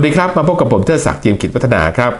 สวัสดีครับ มาพบกับผมเทดศักดิ์เจียมกิจวัฒนาครับ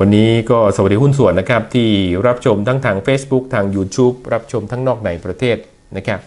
วันนี้ก็สวัสดีหุ้นส่วนนะครับที่รับชมทั้งทาง Facebook ทาง YouTube รับชมทั้งนอกในประเทศนะครับ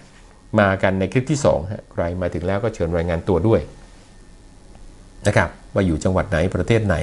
มากันในคลิปที่2ฮะใครมาถึงแล้วก็เชิญรายงานตัวด้วยนะครับว่าอยู่จังหวัดไหนประเทศไหน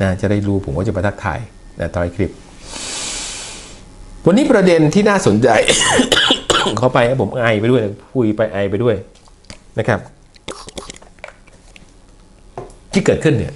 นะจะได้รู้ผมก็จะมาทักทายนะตอนคลิป วันนี้ประเด็นที่น่าสนใจเข้าไปผมไอไปด้วยคุยไปไอไปด้วยนะครับ ที่เกิดขึ้นเนี่ย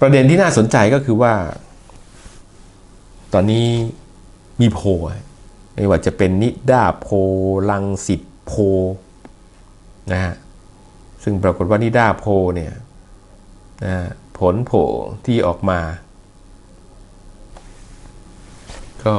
ประเด็นที่น่าสนใจก็คือว่า ตอนนี้มีโพไม่ว่าจะเป็นนิด้าโพลังสิตโพนะฮะซึ่งปรากฏว่านิด้าโพเนี่ยนะผลโผที่ออกมา ก็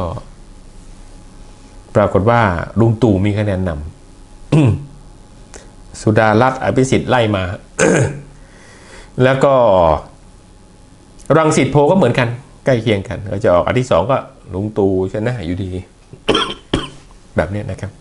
ปรากฏว่าลุงตู่มีคะแนนนำสุดารัตน์อภิสิทธิ์ไล่มา แล้วก็รังสิตโพก็เหมือนกัน ใกล้เคียงกันก็จะออกอันที่สองก็ลุงตูชนะอยู่ดี แบบนี้นะครับ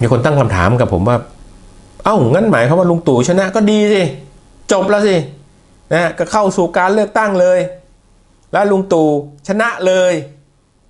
มีคนตั้งคำถามกับผมว่า เอ้างั้นหมายความว่าลุงตู่ชนะก็ดีสิ จบแล้วสินะก็เข้าสู่การเลือกตั้งเลย แล้วลุงตู่ชนะเลย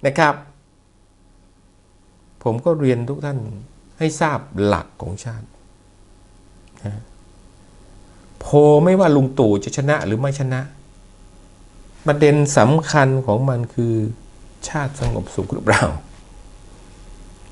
นะครับ ผมก็เรียนทุกท่านให้ทราบหลักของชาติ โพไม่ว่าลุงตู่จะชนะหรือไม่ชนะ ประเด็นสำคัญของมันคือชาติสงบสุขหรือเปล่า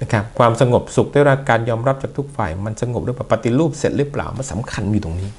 นะครับความสงบสุขได้รับการยอมรับจากทุกฝ่าย มันสงบหรือเปล่าปฏิรูปเสร็จหรือเปล่ามันสำคัญอยู่ตรงนี้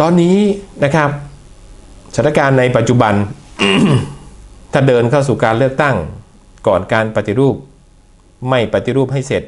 ตอนนี้นะครับสถานการณ์ในปัจจุบัน ถ้าเดินเข้าสู่การเลือกตั้งก่อนการปฏิรูป ไม่ปฏิรูปให้เสร็จ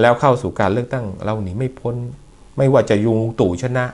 แล้วเข้าสู่การเลือกตั้งเราหนีไม่พ้น ไม่ว่าจะยุงตู่ชนะ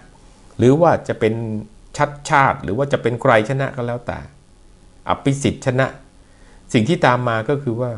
หรือว่าจะเป็นชัดชาติ หรือว่าจะเป็นใครชนะก็แล้วแต่อภิสิทธิ์ชนะ สิ่งที่ตามมาก็คือว่า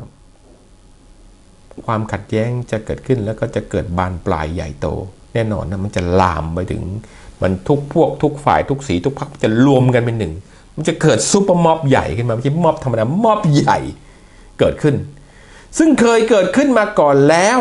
ความขัดแย้งจะเกิดขึ้นแล้วก็จะเกิดบานปลายใหญ่โต แน่นอนนะมันจะลามไปถึง มันทุกพวกทุกฝ่ายทุกสีทุกพรรคจะรวมกันเป็นหนึ่ง มันจะเกิดซูเปอร์ม็อบใหญ่ขึ้นมาไม่ใช่ม็อบธรรมดาม็อบใหญ่เกิดขึ้น ซึ่งเคยเกิดขึ้นมาก่อนแล้ว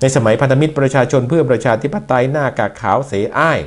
ในสมัยพันธมิตรประชาชนเพื่อประชาธิปไตยหน้ากากขาวเสอ้าย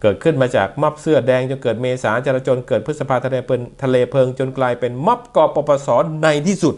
เกิดขึ้นมาจากม็อบเสื้อแดงจนเกิดเมษาจราจนเกิดพฤษภาทะเลเพลิงทะเลเพิงจนกลายเป็นม็อบกปปสในที่สุด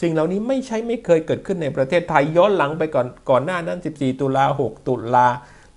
สิ่งเหล่านี้ไม่ใช่ไม่เคยเกิดขึ้นในประเทศไทยย้อนหลังไปก่อนก่อนหน้านั้น 14 ตุลา 6 ตุลา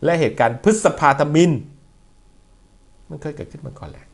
และเหตุการณ์พฤษภาธมิน มันเคยเกิดขึ้นมาก่อนแหละ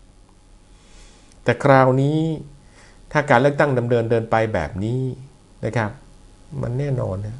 แต่คราวนี้ถ้าการเลือกตั้งดำเนินเดินไปแบบนี้นะครับ มันแน่นอนนะ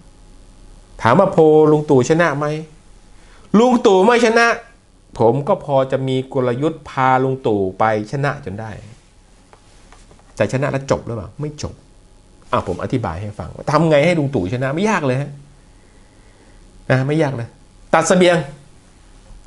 ถามว่าโพลุงตู่ชนะไหมลุงตู่ไม่ชนะ ผมก็พอจะมีกลยุทธ์พาลุงตู่ไปชนะจนได้ แต่ชนะแล้วจบหรือเปล่าไม่จบอะผมอธิบายให้ฟังว่าทำไงให้ลุงตู่ชนะไม่ยากเลยฮะนะไม่ยากเลย ตัดเสบียง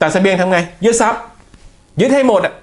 ตัดเสบียงทำไงยึดทรัพย์ยึดให้หมดอะ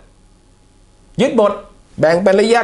ยึดหมดแบ่งเป็นระยะ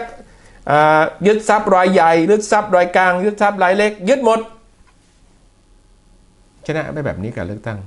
ยึดทรัพย์รายใหญ่ยึดทรัพย์รายกลางยึดทรัพย์รายเล็ก ยึดหมด ชนะได้แบบนี้การเลือกตั้ง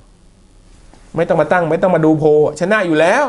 ไม่ต้องมาตั้ง ไม่ต้องมาดูโพชนะอยู่แล้ว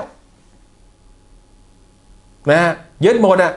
นะฮะยึดหมดอะ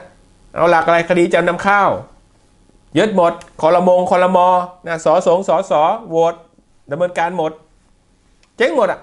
เอาหลักอะไรคดีจำนำข้าว ยึดหมดคอรมงคอรมอนะสอสงสอสอโหวตดำเนินการหมด เจ๊งหมดอะ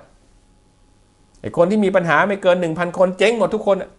ไอคนที่มีปัญหาไม่เกินหนึ่งพันคนเจ๊งหมดทุกคนอะ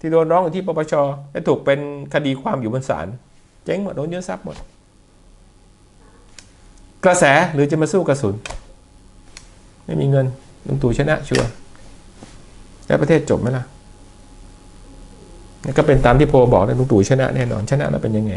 ที่โดนร้องอยู่ที่ปปชและถูกเป็นคดีความอยู่บนศาลเจ๊งหมดโดนยึดทรัพย์หมด กระแสหรือจะมาสู้กระสุน ไม่มีเงินลุงตู่ชนะชัวร์แล้วประเทศจบไหมล่ะนี่ก็เป็นตามที่โพบอกนะลุงตู่ชนะแน่นอนชนะแล้วเป็นยังไง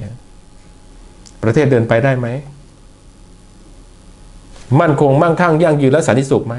ประเทศเดินไปได้ไหม มั่นคงมั่งคั่งยั่งยืนและสันติสุขไหม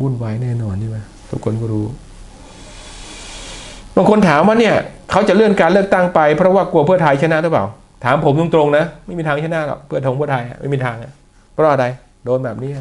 วุ่นวายแน่นอนนี่ไหมทุกคนก็รู้ บางคนถามว่าเนี่ยเขาจะเลื่อนการเลือกตั้งไปเพราะว่ากลัวเพื่อไทยชนะหรือเปล่า ถามผมตรงๆนะ ไม่มีทางชนะหรอกเพื่อทงเพื่อไทยไม่มีทางอะเพราะอะไรโดนแบบนี้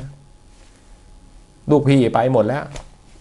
ลูกพี่ไปหมดแล้ว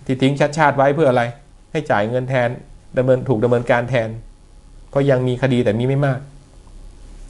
ที่ทิ้งชัดชาติไว้เพื่ออะไร ให้จ่ายเงินแทนดำเนินถูกดำเนินการแทนเพราะยังมีคดีแต่มีไม่มาก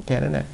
แค่นั้นแหละ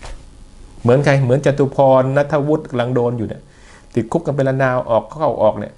เหมือนใครเหมือนจตุพรนัทวุฒิกำลังโดนอยู่เนี่ยติดคุกกันเป็นละนาวออกเข้าออกเนี่ย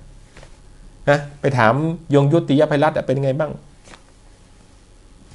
นะไปถามยงยุติยภัยรัตน์เป็นไงบ้าง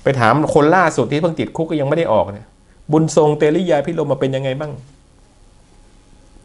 ไปถามคนล่าสุดที่เพิ่งติดคุกก็ยังไม่ได้ออกเนี่ย บุญทรงเตลิยาพิรมมาเป็นยังไงบ้าง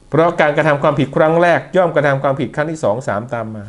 เพราะการกระทำความผิดครั้งแรก ย่อมกระทำความผิดครั้งที่สองสามตามมา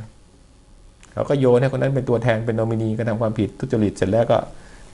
เขาก็โยนให้คนนั้นเป็นตัวแทนเป็นโนมินีกระทำความผิดทุจริตเสร็จแล้วก็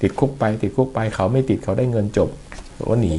ติดคุกไป ติดคุกไปเขาไม่ติดเขาได้เงินจบเขาก็หนี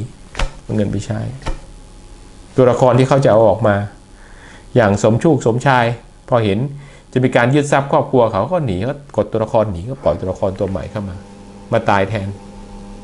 เอาเงินไปใช้ตัวละครที่เขาจะเอาออกมา อย่างสมชูกสมชาย พอเห็นจะมีการยึดทรัพย์ครอบครัวเขาก็หนีก็กดตัวละครหนีก็ปล่อยตัวละครตัวใหม่เข้ามา มาตายแทน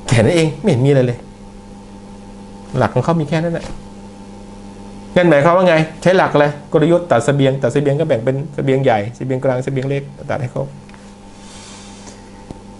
แค่นั้นเองไม่เห็นมีอะไรเลย หลักของเขามีแค่นั้นแหละนั่นหมายความว่าไง ใช้หลักอะไรกลยุทธ์ตัดเสบียงตัดเสบียงก็แบ่งเป็นเสบียงใหญ่เสบียงกลางเสบียงเล็กตัดให้เขา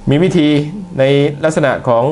มีวิธีในลักษณะของ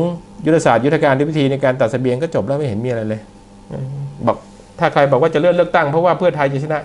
ยุทธศาสตร์ยุทธการที่วิธีในการตัดเสบียงก็จบแล้วไม่เห็นมีอะไรเลย บอกถ้าใครบอกว่าจะเลื่อนเลือกตั้งเพราะว่าเพื่อไทยจะชนะ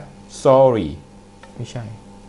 sorry ไม่ใช่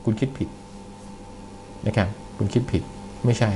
คุณคิดผิดนะครับคุณคิดผิดไม่ใช่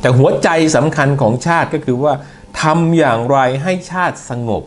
แต่หัวใจสำคัญของชาติก็คือว่าทำอย่างไรให้ชาติสงบ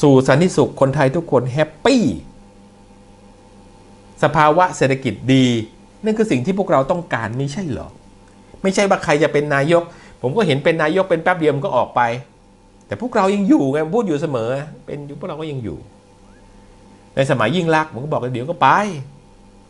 สู่สันติสุขคนไทยทุกคนแฮปปี้ สภาวะเศรษฐกิจดี นั่นคือสิ่งที่พวกเราต้องการไม่ใช่เหรอ ไม่ใช่ว่าใครจะเป็นนายก ผมก็เห็นเป็นนายกเป็นแป๊บเดียวมันก็ออกไป แต่พวกเรายังอยู่ไงพูดอยู่เสมอ เป็นอยู่พวกเราก็ยังอยู่ ในสมัยยิ่งรักษณ์ผมก็บอกเดี๋ยวก็ไป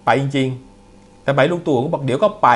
ไปจริงๆแต่สมัยลุงตู่ก็บอกเดี๋ยวก็ไป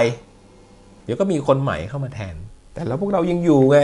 เดี๋ยวก็มีคนใหม่เข้ามาแทน แต่แล้วพวกเรายังอยู่ไง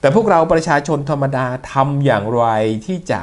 แต่พวกเราประชาชนธรรมดาทำอย่างไรที่จะ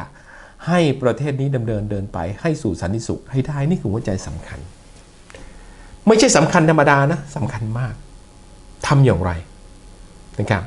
ให้ประเทศนี้ดำเนินเดินไป ให้สู่สันติสุขให้ได้นี่คือหัวใจสำคัญ ไม่ใช่สำคัญธรรมดานะสำคัญมากทำอย่างไรนะครับ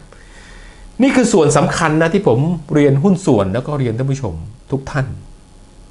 นี่คือส่วนสำคัญนะที่ผมเรียนหุ้นส่วนแล้วก็เรียนท่านผู้ชมทุกท่าน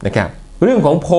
นะครับ เรื่องของโพล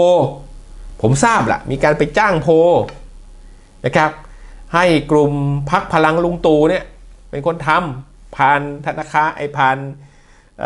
ผมทราบละมีการไปจ้างโพลนะครับ ให้กลุ่มพักพลังลุงตู่เนี่ยเป็นคนทำผ่านธนาคารไอผ่านอ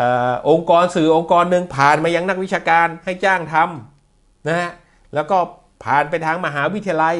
องค์กรสื่อองค์กรหนึ่งผ่านมายังนักวิชาการให้จ้างทำนะฮะแล้วก็ผ่านไปทางมหาวิทยาลัย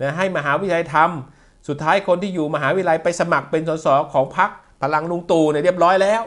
นะให้มหาวิทยาลัยทำสุดท้ายคนที่อยู่มหาวิทยาลัยไปสมัครเป็นสสของพักพลังลุงตู่เนี่ยเรียบร้อยแล้ว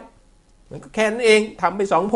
มันก็แค่นั้นเองทำไปสองโพ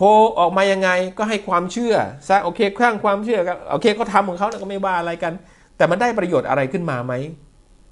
โพลออกมายังไงก็ให้ความเชื่อสร้างโอเคสร้างความเชื่อก็โอเคเขาทำของเขาก็ไม่ว่าอะไรกัน แต่มันได้ประโยชน์อะไรขึ้นมาไหม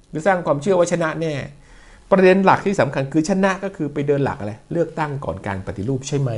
หรือสร้างความเชื่อว่าชนะแน่ ประเด็นหลักที่สำคัญคือชนะก็คือไปเดินหลักอะไรเลือกตั้งก่อนการปฏิรูปใช่ไหม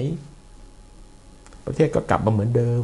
ประเทศก็กลับมาเหมือนเดิม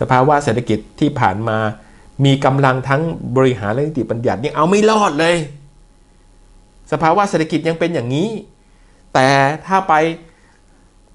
สภาวะเศรษฐกิจที่ผ่านมามีกำลังทั้งบริหารและนิติบัญญัติยังเอาไม่รอดเลย สภาวะเศรษฐกิจยังเป็นอย่างนี้ แต่ถ้าไป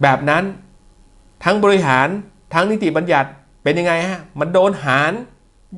แบบนั้นทั้งบริหารทั้งนิติบัญญัติเป็นยังไงฮะ มันโดนหาร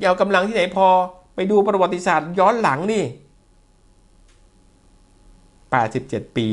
ยาวกำลังที่ไหนพอไปดูประวัติศาสตร์ย้อนหลังนี่87 ปี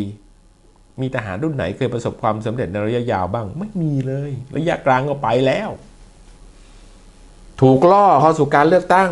มีทหารรุ่นไหนเคยประสบความสำเร็จในระยะยาวบ้าง ไม่มีเลย ระยะกลางก็ไปแล้ว ถูกล่อเข้าสู่การเลือกตั้ง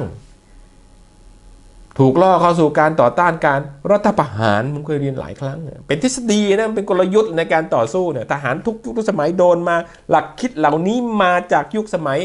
ถูกล่อเข้าสู่การต่อต้านการรัฐประหารผมเคยเรียนหลายครั้ง เป็นทฤษฎีนะเป็นกลยุทธ์ในการต่อสู้เนี่ยทหารทุกยุคทุกสมัยโดนมา หลักคิดเหล่านี้มาจากยุคสมัย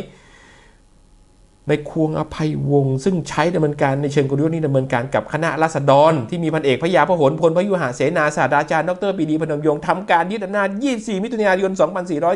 ในควงอภัยวงศ์ซึ่งใช้ดำเนินการในเชิงกลยุทธ์นี้ดำเนินการกับคณะราษฎร ที่มีพันเอกพระยาพหลพลพยุหเสนาศาสตราจารย์ดรปีดีพนมยงค์ทำการยึดอำนาจ 24 มิถุนายน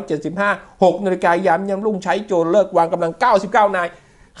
2475 6นาฬิกายามยำรุ่งใช้โจรเลิกวางกำลัง 99 นาย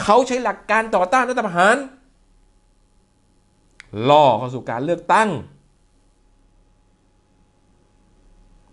เขาใช้หลักการต่อต้านรัฐประหาร ล่อเข้าสู่การเลือกตั้ง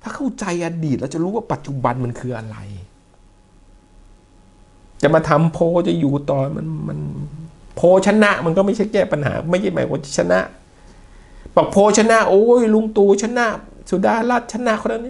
ถ้าเข้าใจอดีตเราจะรู้ว่าปัจจุบันมันคืออะไร จะมาทำโพจะอยู่ต่อมันมันโพชนะมันก็ไม่ใช่แก้ปัญหา ไม่ใช่หมายว่าชนะบอกโพชนะ โอ้ยลุงตู่ชนะ สุดารัตชนะคนนั้น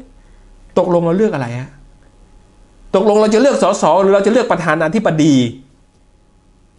ตกลงเราเลือกอะไรฮะตกลงเราจะเลือกสสหรือเราจะเลือกประธานาธิบดี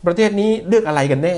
ประเทศนี้เลือกอะไรกันแน่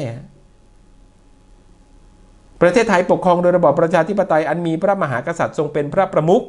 ประเทศไทยปกครองโดยระบอบประชาธิปไตยอันมีพระมหากษัตริย์ทรงเป็นพระประมุข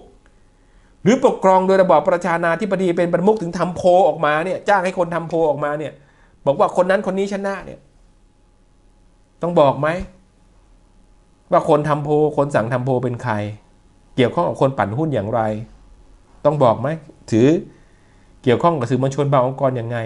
หรือปกครองโดยระบอบประชานาธิปดีเป็นประมุขถึงทำโพออกมาเนี่ยจ้างให้คนทำโพออกมาเนี่ย บอกว่าคนนั้นคนนี้ชนะเนี่ยต้องบอกไหมว่าคนทำโพคนสั่งทำโพเป็นใคร เกี่ยวข้องกับคนปั่นหุ้นอย่างไร ต้องบอกไหมถือเกี่ยวข้องกับสื่อมวลชนบางองค์กรอย่างไง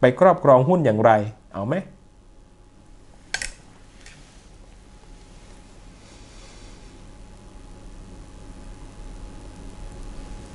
ไปครอบครองหุ้นอย่างไร เอาไหม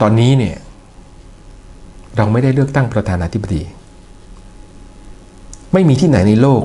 ตอนนี้เนี่ยเราไม่ได้เลือกตั้งประธานาธิบดี ไม่มีที่ไหนในโลก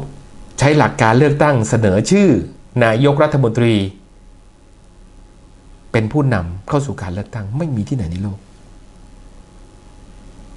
ใช้หลักการเลือกตั้งเสนอชื่อนายกรัฐมนตรี เป็นผู้นำเข้าสู่การเลือกตั้ง ไม่มีที่ไหนในโลก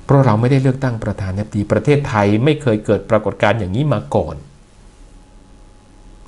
เพราะเราไม่ได้เลือกตั้งประธานาธิบดีประเทศไทยไม่เคยเกิดปรากฏการณ์อย่างนี้มาก่อน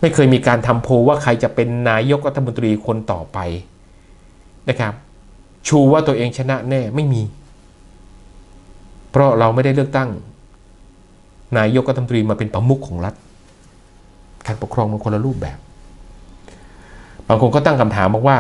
ไม่เคยมีการทำโพลว่าใครจะเป็นนายกรัฐมนตรีคนต่อไปนะครับ ชูว่าตัวเองชนะแน่ไม่มี เพราะเราไม่ได้เลือกตั้ง นายกรัฐมนตรีมาเป็นประมุขของรัฐ การปกครองมันคนละรูปแบบ บางคนก็ตั้งคำถามบอกว่า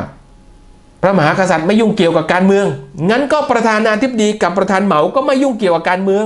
พระมหากษัตริย์ไม่ยุ่งเกี่ยวกับการเมือง งั้นก็ประธานาธิบดีกับประธานเหมาก็ไม่ยุ่งเกี่ยวกับการเมือง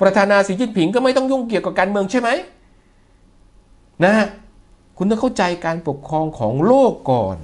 ประธานาสีจิ้นผิงก็ไม่ต้องยุ่งเกี่ยวกับการเมืองใช่ไหมนะ คุณต้องเข้าใจการปกครองของโลกก่อน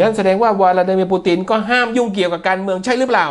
งั้นแสดงว่าวลาดิเมียร์ปูตินก็ห้ามยุ่งเกี่ยวกับการเมืองใช่หรือเปล่า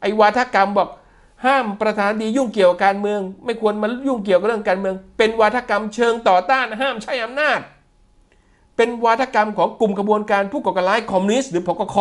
ไอ้วาทกรรมบอกห้ามประธานดียุ่งเกี่ยวกับการเมือง ไม่ควรมายุ่งเกี่ยวกับเรื่องการเมือง เป็นวาทกรรมเชิงต่อต้านห้ามใช้อำนาจ เป็นวาทกรรมของกลุ่มกระบวนการผู้ก่อการร้ายคอมมิวนิสต์หรือพกค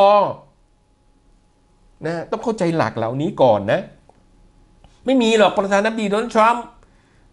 นะต้องเข้าใจหลักเหล่านี้ก่อนนะ ไม่มีหรอกประธานาธิบดีโดนทรัมป์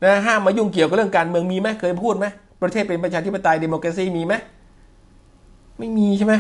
นะห้ามมายุ่งเกี่ยวกับเรื่องการเมืองมีไหมเคยพูดไหมประเทศเป็นประชาธิปไตยเดโมแครซีมีไหม ไม่มีใช่ไหม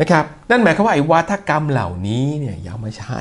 นะครับนั่นหมายความว่าไอ้วาทกรรมเหล่านี้เนี่ยอย่ามาใช้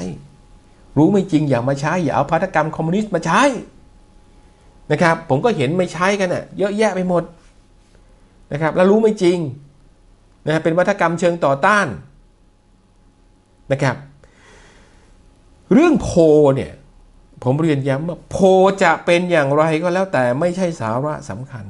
รู้ไม่จริงอย่ามาใช้ อย่าเอาวาทกรรมคอมมิวนิสต์มาใช้นะครับผมก็เห็นไม่ใช้กันอะเยอะแยะไปหมดนะครับแล้วรู้ไม่จริงนะเป็นวัฒกรรมเชิงต่อต้านนะครับเรื่องโพเนี่ยผมเรียนย้ำว่าโพจะเป็นอย่างไรก็แล้วแต่ไม่ใช่สาระสำคัญ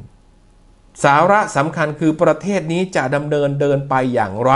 สาระสำคัญคือประเทศนี้จะดำเนินเดินไปอย่างไร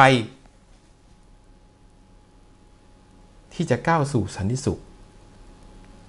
ที่จะก้าวสู่สันติสุข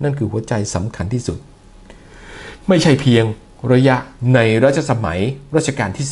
นั่นคือหัวใจสำคัญที่สุด ไม่ใช่เพียงระยะในรัชสมัยรัชกาลที่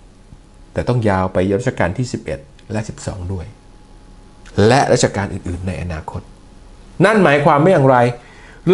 10 แต่ต้องยาวไปรัชกาลที่ 11 และ 12 ด้วย และรัชกาลอื่น ๆ ในอนาคต นั่นหมายความไม่อย่างไร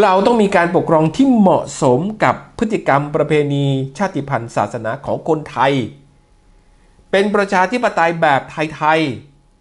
เราต้องมีการปกครองที่เหมาะสมกับพฤติกรรมประเพณีชาติพันธุ์ศาสนาของคนไทย เป็นประชาธิปไตยแบบไทย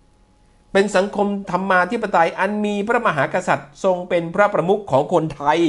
ๆ เป็นสังคมธรรมาธิปไตยอันมีพระมหากษัตริย์ทรงเป็นพระประมุขของคนไทย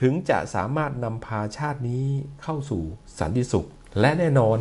ถึงจะสามารถนำพาชาตินี้เข้าสู่สันติสุขและแน่นอน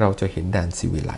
เราจะเห็นแดนซิวิไล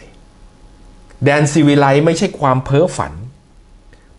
แดนซิวิไลไม่ใช่ความเพ้อฝัน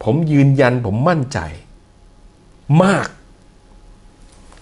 ผมยืนยันผมมั่นใจ มาก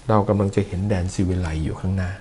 เรากำลังจะเห็นแดนซิวิไลอยู่ข้างหน้า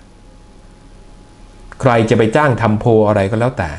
ใครจะไปจ้างทำโพอะไรก็แล้วแต่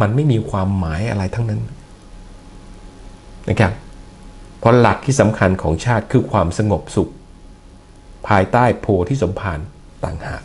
มันไม่มีความหมายอะไรทั้งนั้นนะครับเพราะหลักที่สำคัญของชาติคือความสงบสุข ภายใต้โพธิสมภารต่างหาก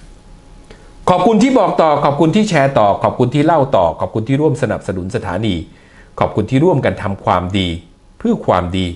ขอบคุณที่บอกต่อขอบคุณที่แชร์ต่อ ขอบคุณที่เล่าต่อ ขอบคุณที่ร่วมสนับสนุนสถานี ขอบคุณที่ร่วมกันทำความดี พื่อความดี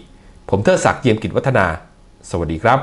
ผมเทิดศักดิ์เจียมกิจวัฒนา สวัสดีครับ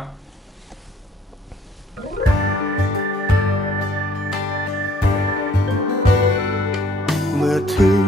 เมื่อถึง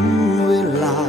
เวลา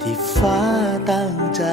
ที่ฟ้าตั้งใจ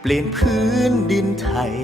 เปลี่ยนพื้นดินไทย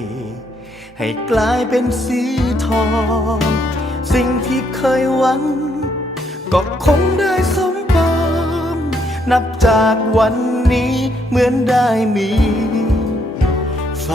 ให้กลายเป็นสีทอง สิ่งที่เคยหวัง ก็คงได้สมปองนับจากวัน นี้เหมือนได้มี ไฟ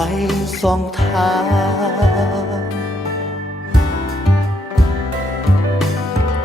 ส่องทาง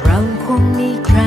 เราคงมีใคร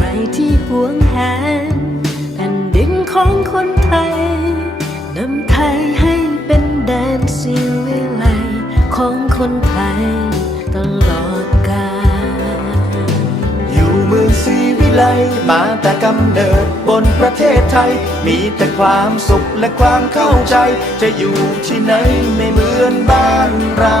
ำเนิดบนประเทศไทย มีแต่ความสุขและความเข้าใจ จะอยู่ที่ไหนไม่เหมือนบ้านเรา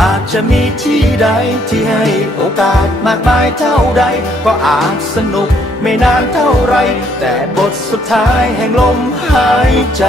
อาจจะมีที่ใดที่ให้โอกาสมากมายเท่าใด ก็อาจสนุกไม่นานเท่าไร แต่บทสุดท้ายแห่งลมหายใจ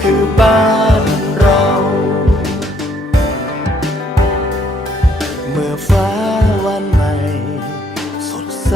คือบ้านเราเมื่อฟ้าวันใหม่ สดใส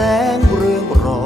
แสงเรืองรอ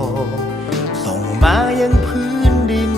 ส่งมายังพื้นดิน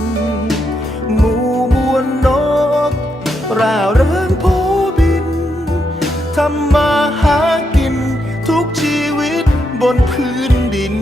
หมู่มวลนก ร่าเริงโพบิน ทำมาหากิน ทุกชีวิตบนพื้นดิน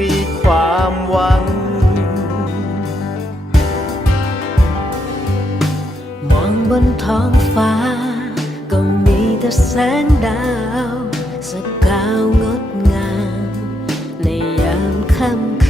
มีความหวัง มองบนท้องฟ้า ก็มีแต่แสงดาว สกาวงดงาม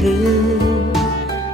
คืน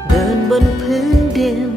เดินบนพื้นดิน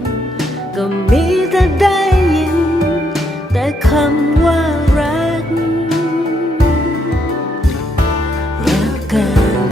ก็มีแต่ได้ยิน แต่คำว่ารัก รักกัน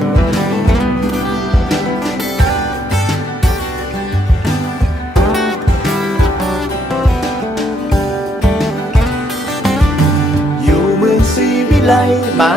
อยู่เมืองศรีวิไลมา